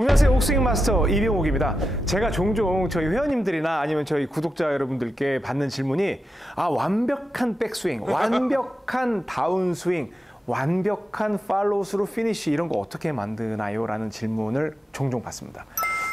안녕하세요 옥스윙 마스터 이병옥입니다. 제가 종종 저희 회원님들이나 아니면 저희 구독자 여러분들께 받는 질문이 아 완벽한 백스윙 완벽한 다운스윙 완벽한 팔로우 스루 피니쉬 이런 거 어떻게 만드나요? 라는 질문을 종종 받습니다.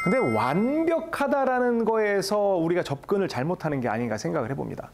근데 완벽하다라는 거에서 우리가 접근을 잘못하는 게 아닌가 생각을 해봅니다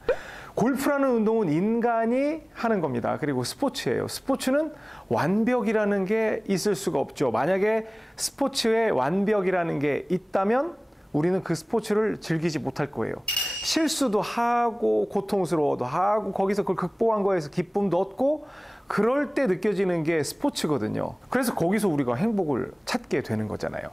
골프라는 운동은 인간이 하는 겁니다. 그리고 스포츠예요. 스포츠는 완벽이라는 게 있을 수가 없죠. 만약에 스포츠에 완벽이라는 게 있다면 우리는 그 스포츠를 즐기지 못할 거예요. 실수도 하고 고통스러워도 하고 거기서 그걸 극복한 거에서 기쁨도 얻고 그럴 때 느껴지는 게 스포츠거든요. 그래서 거기서 우리가 행복을 찾게 되는 거잖아요.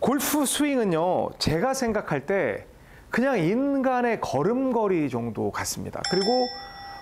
골프 스윙은요, 제가 생각할 때 그냥 인간의 걸음걸이 정도 같습니다. 그리고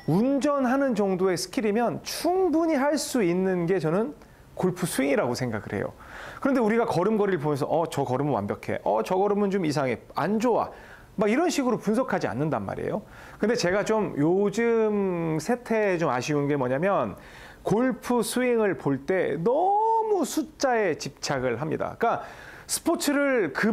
운전하는 정도의 skill이면 충분히 할 수 있는 게 저는 골프 스윙이라고 생각을 해요. 그런데 우리가 걸음걸이를 보면서 어, 저 걸음은 완벽해. 어, 저 걸음은 좀 이상해. 안 좋아. 막 이런 식으로 분석하지 않는단 말이에요. 근데 제가 좀 요즘 세태에 좀 아쉬운 게 뭐냐면 골프 스윙을 볼 때 너무 숫자에 집착을 합니다. 그러니까 스포츠를 그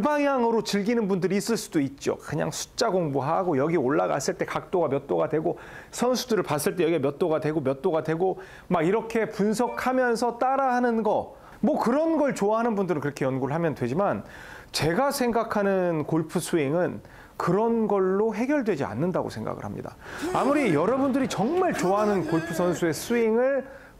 방향으로 즐기는 분들이 있을 수도 있죠. 그냥 숫자 공부하고 여기 올라갔을 때 각도가 몇 도가 되고 선수들을 봤을 때 여기가 몇 도가 되고 몇 도가 되고 막 이렇게 분석하면서 따라하는 거. 뭐 그런 걸 좋아하는 분들은 그렇게 연구를 하면 되지만 제가 생각하는 골프 스윙은 그런 걸로 해결되지 않는다고 생각을 합니다. 아무리 여러분들이 정말 좋아하는 골프 선수의 스윙을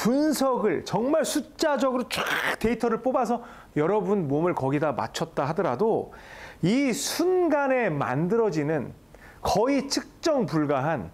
분석을 정말 숫자적으로 쫙 데이터를 뽑아서 여러분 몸을 거기다 맞췄다 하더라도 이 순간에 만들어지는 거의 측정 불가한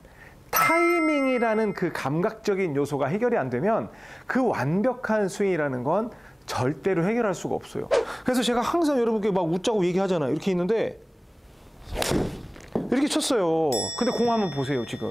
타이밍이라는 그 감각적인 요소가 해결이 안 되면 그 완벽한 스윙이라는 건 절대로 해결할 수가 없어요. 그래서 제가 항상 여러분께 막 웃자고 얘기하잖아요. 이렇게 있는데 이렇게 쳤어요. 근데 공 한번 보세요, 지금.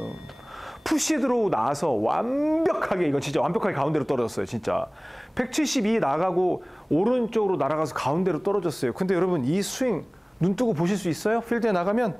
push draw 나서 완벽하게 이건 진짜 완벽하게 가운데로 떨어졌어요 진짜. 172 나가고 오른쪽으로 날아가서 가운데로 떨어졌어요. 근데 여러분 이 스윙 눈 뜨고 보실 수 있어요? 필드에 나가면?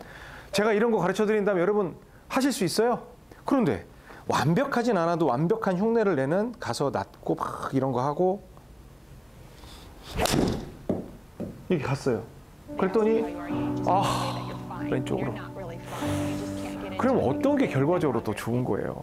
제가 이런 거 가르쳐 드린다면 여러분 하실 수 있어요? 그런데 완벽하진 않아도 완벽한 흉내를 내는 가서 낮고 막 이런 거 하고 이렇게 갔어요. 그랬더니 아 왼쪽으로 그럼 어떤 게 결과적으로 더 좋은 거예요?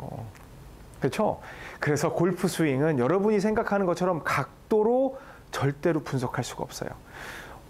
그렇죠? 그래서 골프 스윙은 여러분이 생각하는 것처럼 각도로 절대로 분석할 수가 없어요.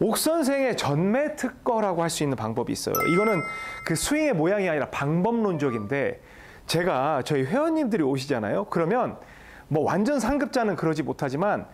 옥 선생의 전매 특허라고 할 수 있는 방법이 있어요. 이거는 그 스윙의 모양이 아니라 방법론적인데 제가 저희 회원님들이 오시잖아요. 그러면 뭐 완전 상급자는 그러지 못하지만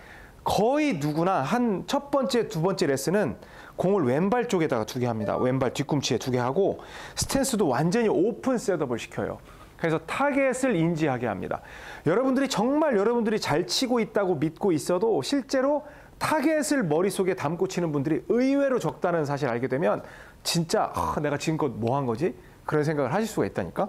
거의 누구나 한 첫 번째, 두 번째 레슨은 공을 왼발 쪽에다가 두개 합니다. 왼발 뒤꿈치에 두개 하고 스탠스도 완전히 오픈 setup을 시켜요. 그래서 타겟을 인지하게 합니다. 여러분들이 정말 여러분들이 잘 치고 있다고 믿고 있어도 실제로 타겟을 머릿속에 담고 치는 분들이 의외로 적다는 사실 알게 되면 진짜 아, 내가 지금껏 뭐 한 거지? 그런 생각을 하실 수가 있다니까.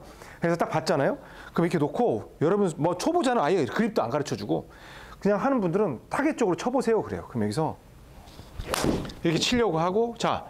그래서 딱 봤잖아요. 그럼 이렇게 놓고 여러분 뭐 초보자는 아예 그립도 안 가르쳐 주고 그냥 하는 분들은 타겟 쪽으로 쳐보세요. 그래요. 그럼 여기서 이렇게 치려고 하고 자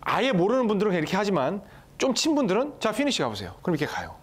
아예 모르는 분들은 이렇게 하지만 좀 친 분들은 자 피니시 가보세요. 그럼 이렇게 가요.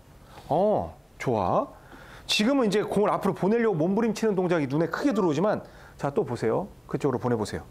어 좋아. 지금은 이제 공을 앞으로 보내려고 몸부림치는 동작이 눈에 크게 들어오지만 자 또 보세요. 그쪽으로 보내보세요.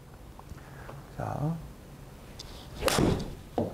자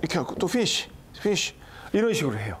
이렇게 하고 또 피니시 피니시 이런 식으로 해요.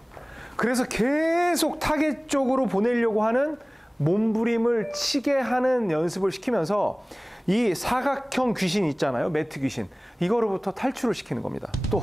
그래서 계속 타겟 쪽으로 보내려고 하는 몸부림을 치게 하는 연습을 시키면서 이 사각형 귀신 있잖아요. 매트 귀신. 이거로부터 탈출을 시키는 겁니다. 또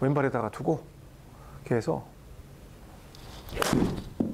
왼발에다가 두고 이렇게 해서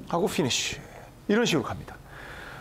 하고 피니쉬. 이런 식으로 갑니다.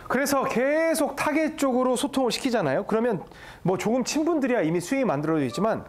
그래서 계속 타겟 쪽으로 소통을 시키잖아요. 그러면 뭐 조금 친분들이야 이미 스윙이 만들어져 있지만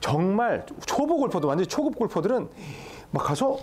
정말 초보 골퍼도 완전 초급 골퍼들은 막 가서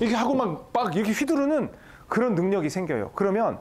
이렇게 하고 막, 막 이렇게 휘두르는 그런 능력이 생겨요. 그러면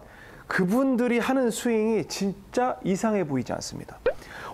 그분들이 하는 스윙이 진짜 이상해 보이지 않습니다.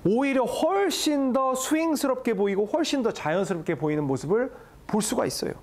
오히려 훨씬 더 스윙스럽게 보이고 훨씬 더 자연스럽게 보이는 모습을 볼 수가 있어요.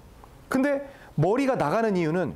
근데 머리가 나가는 이유는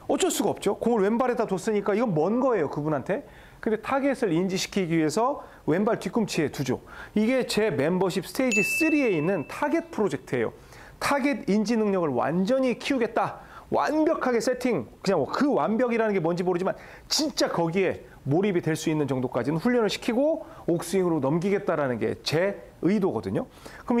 어쩔 수가 없죠. 공을 왼발에다 뒀으니까 이건 먼 거예요, 그분한테. 근데 타겟을 인지시키기 위해서 왼발 뒤꿈치에 두죠. 이게 제 멤버십 스테이지 3에 있는 타겟 프로젝트예요. 타겟 인지 능력을 완전히 키우겠다. 완벽하게 세팅, 그냥 그 완벽이라는 게 뭔지 모르지만 진짜 거기에 몰입이 될 수 있는 정도까지는 훈련을 시키고 옥스윙으로 넘기겠다라는 게 제 의도거든요. 그럼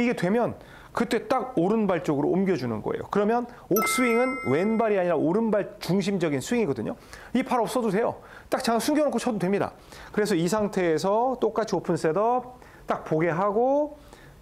이게 되면 그때 딱 오른발 쪽으로 옮겨주는 거예요. 그러면 옥스윙은 왼발이 아니라 오른발 중심적인 스윙이거든요. 이 팔 없어도 돼요. 딱 잠깐 숨겨놓고 쳐도 됩니다. 그래서 이 상태에서 똑같이 오픈 setup 딱 보게 하고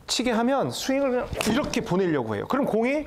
치게 하면 스윙을 그냥 이렇게 보내려고 해요. 그럼 공이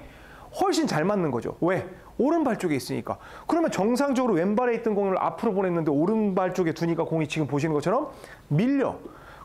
훨씬 잘 맞는 거죠. 왜? 오른발 쪽에 있으니까. 그러면 정상적으로 왼발에 있던 공을 앞으로 보냈는데 오른발 쪽에 두니까 공이 지금 보시는 것처럼 밀려.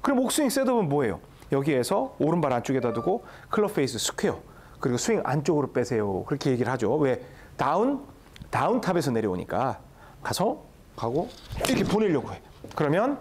그럼 옥스윙 setup은 뭐예요? 여기에서 오른발 안쪽에다 두고 클럽 페이스 스퀘어 그리고 스윙 안쪽으로 빼세요. 그렇게 얘기를 하죠. 왜? 다운 다운 탑에서 내려오니까 가서 가고 이렇게 보내려고 해. 그러면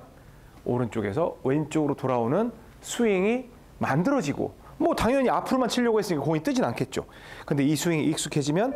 오른쪽에서 왼쪽으로 돌아오는 스윙이 만들어지고 뭐 당연히 앞으로만 치려고 했으니까 공이 뜨진 않겠죠. 근데 이 스윙이 익숙해지면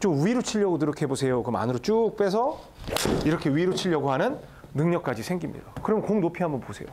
좀 위로 치려고 노력해 보세요. 그럼 안으로 쭉 빼서 이렇게 위로 치려고 하는 능력까지 생깁니다. 그럼 공 높이 한번 보세요.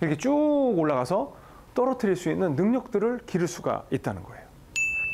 이렇게 쭉 올라가서 떨어뜨릴 수 있는 능력들을 기를 수가 있다는 거예요.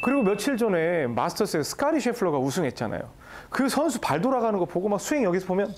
그리고 며칠 전에 마스터스에 스카리 셰플러가 우승했잖아요. 그 선수 발 돌아가는 거 보고 막 스윙 여기서 보면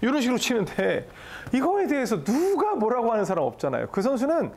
이런 식으로 치는데 이거에 대해서 누가 뭐라고 하는 사람 없잖아요. 그 선수는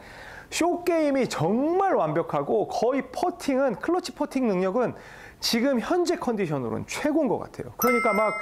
쇼 게임이 정말 완벽하고 거의 퍼팅은 클러치 퍼팅 능력은 지금 현재 컨디션으로는 최고인 것 같아요. 그러니까 막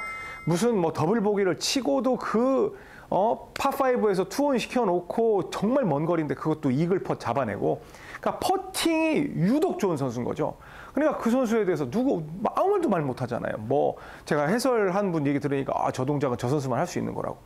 무슨 뭐 더블 보기를 치고도 그 어, 파5에서 two on 시켜놓고 정말 먼 거리인데 그것도 이글 펫 잡아내고 그러니까 퍼팅이 유독 좋은 선수인 거죠. 그러니까 그 선수에 대해서 누구 아무 말도 말 못하잖아요. 뭐 제가 해설한 분 얘기 들으니까 아, 저 동작은 저 선수만 할 수 있는 거라고.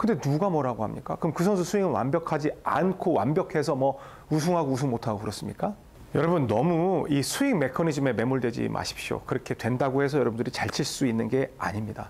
근데 누가 뭐라고 합니까? 그럼 그 선수 스윙은 완벽하지 않고 완벽해서 뭐 우승하고 우승 못하고 그렇습니까? 여러분 너무 이 스윙 메커니즘에 매몰되지 마십시오. 그렇게 된다고 해서 여러분들이 잘 칠 수 있는 게 아닙니다.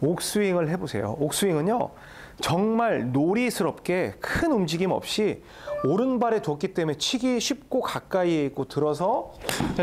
옥스윙을 해보세요. 옥스윙은요 정말 놀이스럽게 큰 움직임 없이 오른발에 뒀기 때문에 치기 쉽고 가까이에 있고 들어서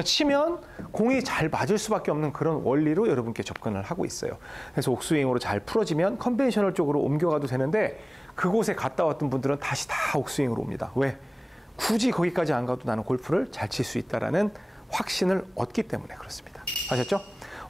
치면 공이 잘 맞을 수밖에 없는 그런 원리로 여러분께 접근을 하고 있어요. 그래서 옥스윙으로 잘 풀어지면 conventional 쪽으로 옮겨가도 되는데 그곳에 갔다 왔던 분들은 다시 다 옥스윙으로 옵니다. 왜? 굳이 거기까지 안 가도 나는 골프를 잘 칠 수 있다라는 확신을 얻기 때문에 그렇습니다. 아셨죠?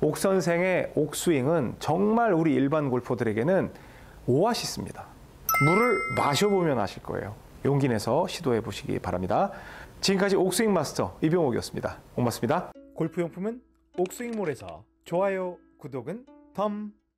옥 선생의 옥스윙은 정말 우리 일반 골퍼들에게는 오아시스입니다. 물을 마셔보면 아실 거예요. 용기 내서 시도해 보시기 바랍니다. 지금까지 옥스윙 마스터 이병옥이었습니다. 고맙습니다. 골프 용품은 옥스윙몰에서 좋아요, 구독은 덤.